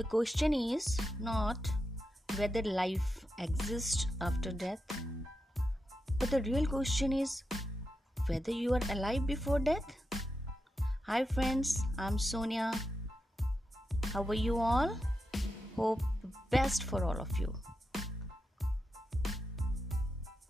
the question is not whether life exists after death, but the real question is whether you are alive before death. Hi, friends, I'm Sonia. How are you all? Hope best for all of you.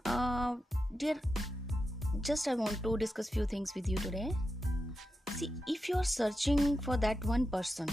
Uh, dear, just I want to discuss few things with you today. See, if you are searching for that one person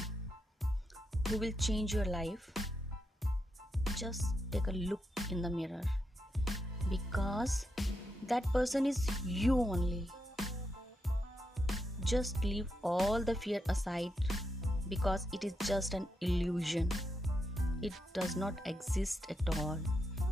who will change your life, just take a look in the mirror because that person is you only. Just leave all the fear aside because it is just an illusion. It does not exist at all.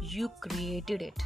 You created it.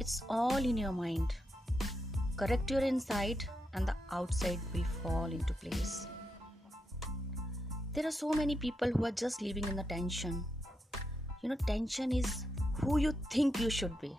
It's all in your mind. Correct your inside, and the outside will fall into place. There are so many people who are just living in the tension. You know, tension is who you think you should be,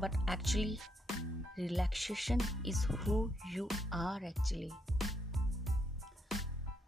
but actually, relaxation is who you are actually.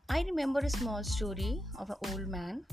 I remember a small story of an old man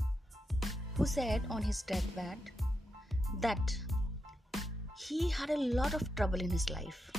who said on his deathbed that he had a lot of trouble in his life,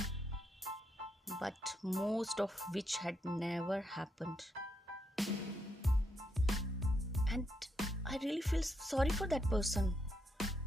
but most of which had never happened. And I really feel sorry for that person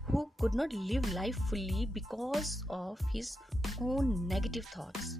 who could not live life fully because of his own negative thoughts,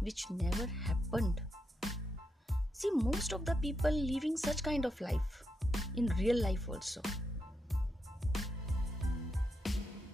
which never happened. See, most of the people living such kind of life in real life also.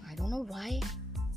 I don't know why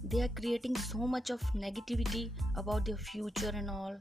they are creating so much of negativity about their future and all.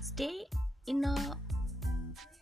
Stay in a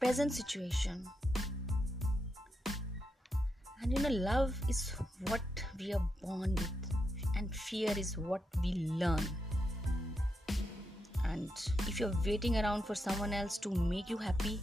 present situation. And you know love is what we are born with and fear is what we learn. And if you're waiting around for someone else to make you happy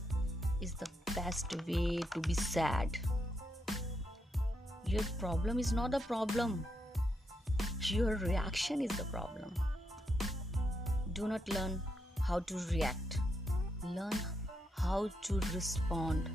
is the best way to be sad. Your problem is not the problem. Your reaction is the problem. Do not learn how to react. Learn how to respond.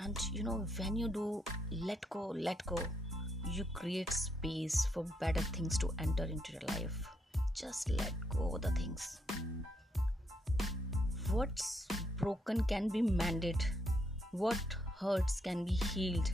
And you know when you do let go let go you create space for better things to enter into your life. Just let go of the things. What's broken can be mended. What hurts can be healed.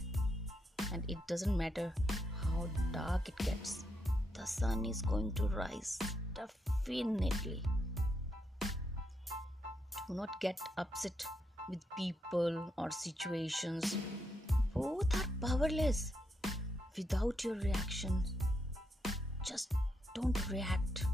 And it doesn't matter how dark it gets. The sun is going to rise definitely do not get upset with people or situations. Both are powerless without your reaction. Just don't react.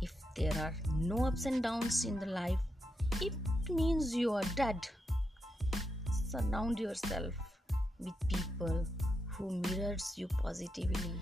If there are no ups and downs in the life, it means you are dead. Surround yourself with people who mirrors you positively,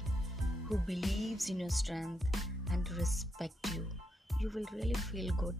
who believes in your strength and respect you. You will really feel good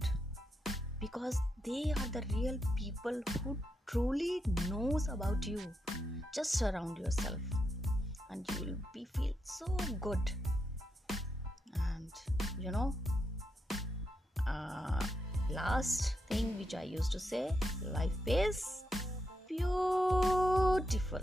because they are the real people who truly knows about you. Just surround yourself and you will be feel so good. And you know uh, last thing which i used to say life is beautiful.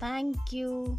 Thank you